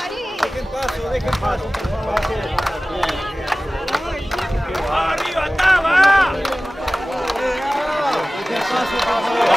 Dejen paso, dejen paso. ¡Arriba, estaba! Dejen paso, por favor.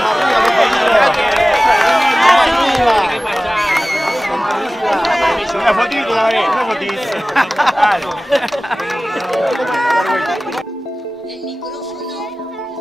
Una fotito, David, una fotito. El micrófono.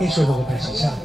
Eso es lo que precisamos.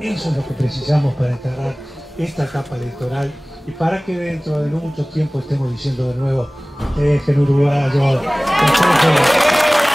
Eso es lo que precisamos para enterrar esta etapa electoral y para que dentro de no mucho tiempo estemos diciendo de nuevo, dejen uruguayo, dejen-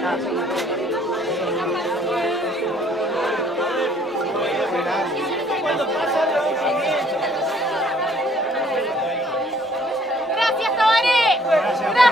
Gracias,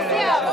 Gracias. Bueno,